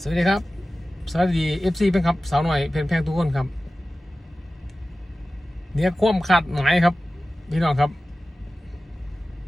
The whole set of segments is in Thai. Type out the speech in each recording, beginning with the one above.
สวัสดีครับ สวัสดีเอฟซีเป็นครับสาวหน่อยเพนแพงทุกคนครับ เนี่ยความขาดหมายครับ พี่น้องครับ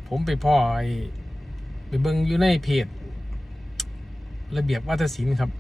ผมไปพ่อไอไปเบิงอยู่ในเพจระเบียบวัฒศิลป์ครับ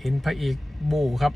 เห็นพระเอกโบครับ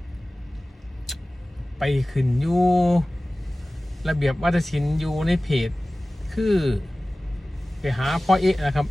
ไปขึ้นอยู่ระเบียบวัฒศิลป์อยู่ในเพจ คือไปหาพ่อเอ๊ะนะครับ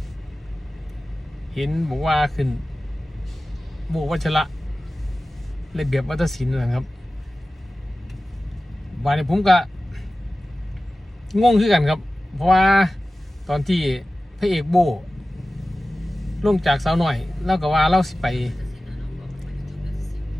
เห็นบอกว่าขึ้น โบวัชระระเบียบวัฒนศิลป์นะครับวันนี้ผมก็งงขึ้นกันครับ เพราะว่าตอนที่พระเอกโบลงจากสาวหน่อยเล่าก็ว่าเล่าสิไป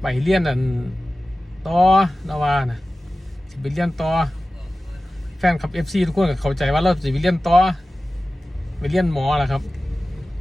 ไปเรียนอันต่อนาวานะสิไปเรียนต่อแฟนคับเอฟซีทุกคนก็เข้าใจว่าเราสิไปเรียนต่อไปเรียนหมอแหละครับ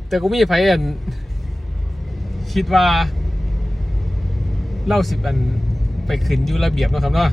แต่ก็มีไผอัน คิดว่าเล่าสิบอันไปขึ้นอยู่ระเบียบเนาะครับเนาะ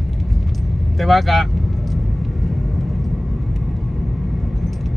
แต่ว่าก็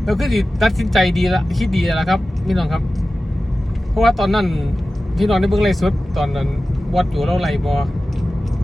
เราคือตัดสินใจดีละคิดดีแล้วครับพี่น้องครับ เพราะว่าตอนนั้นพี่น้องได้เบิ่งไลฟ์สดตอนนั้นวัดอยู่เราไรบอ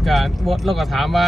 การวัดเราก็ถามว่า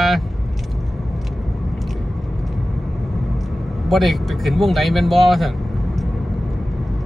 บ่ได้ไปขึ้นวงใดแม่นบ่สั่น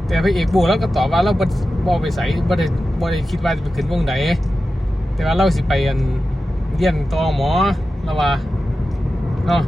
แต่พระเอกบูแล้วก็ตอบว่าเราบ่บ่ไปใส่บ่ได้บ่ได้คิดว่าจะไปขึ้นวงใดแต่ว่าเราสิไปอันเรียนต่อหมอล้วว่าเนาะ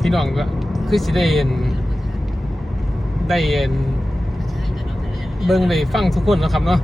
พี่น้องก็คือสิได้เห็นได้เห็นเบิ่งได้ฟังทุกคนนะครับเนาะ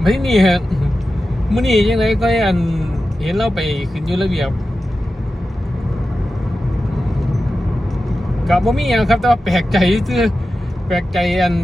ไม่นี่ฮะมื้อนี้ยังไงก็อันเห็นเราไปขึ้นอยู่ระเบียบก็บ่มีหยังครับแต่ว่าแปลกใจซื่อ ปลกใจอัน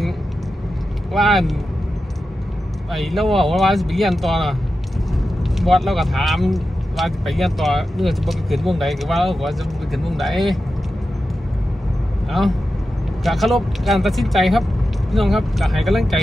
ว่าอันไอ้เราว่าว่าสิไปเรียนต่อเนาะบอสเราก็ถามว่าสิไปเรียนต่อเนื่อจะไปขึ้นวงใดก็ว่าเราว่าจะไปขึ้นวงใดเอากะเคารพการตัดสินใจครับพี่น้องครับกะให้กำลังใจ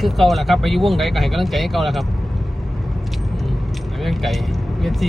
คือเก่าแหละครับ ไปอยู่วงใดก็ให้กำลังใจให้เก่าแหละครับให้กำลังใจเอฟซี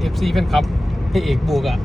เอฟซีแฟนคลับให้เอกบูกอะ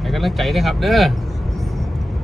ให้กำลังใจด้วยครับ เด้อ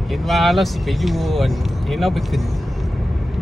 เห็นว่าเราสิไปอยู่อั่นเห็นเราไปขึ้น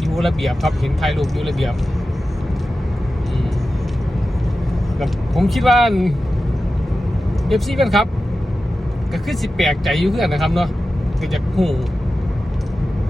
อยู่ระเบียบครับเห็นถ่ายรูปอยู่ระเบียบอืมกับผมคิดว่าเอฟซีเป็นครับ ก็คือสิแปลกใจอยู่เพื่อนนะครับเนาะก็จะหู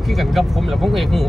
คือกันกับผมแหละผมก็อยากหู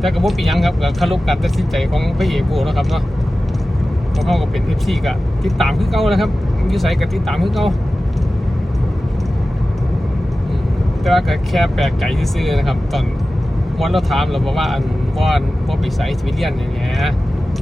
แต่กับผมปียังครับกับคารพการตัดสินใจของพระเอกโบนะครับเนาะเพราะเขาก็เป็นเอฟซีกับติดตามคือเก่านะครับยูใส่กับติดตามคือเก่า อืม แต่ว่าก็แค่แปลกใจซื่อๆนะครับ ตอนวันเราถามเราบอกว่าอันว่านว่าไปใส่สวิเลียนอย่างเงี้ย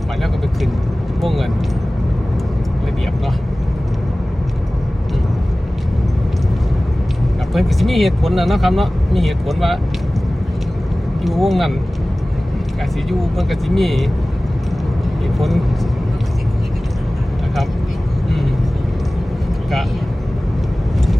มันแล้วก็ไปขึ้นวงเงินระเบียบเนาะกับเพื่อนก็สิมีเหตุผลนะนะครับเนาะมีเหตุผลว่าอยู่วงนั้นกสิอยู่เพื่อนก็สิมีเหตุผลนะครับ อืมก็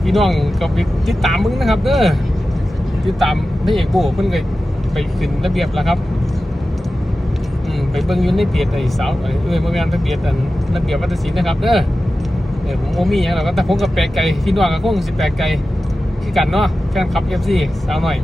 พี่ น้องกับติดตามมึงนะครับเด้อติดตามพระเอกโบเพิ่นก็ไปขึ้นระเบียบแล้วครับ อืมไปเบิ่งยู่ในเพจไอ้สาวเอ้ยเอ้ยบ่แม่นทะเบียนอันระเบียบวัฒนศิลป์นะครับเด้อเออผมบ่มีหยังหรอกแต่ผมก็แปลกใจพี่น้องก็คงสิแปลกใจคือกันเนาะแฟนคลับ FC สาวหน่อย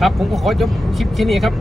ครับผมก็ขอจบคลิปแค่นี้ครับ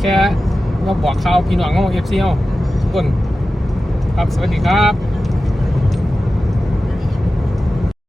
แค่มาบอกข่าวพี่น้องเฮา FC เฮาทุกคน ครับสวัสดีครับ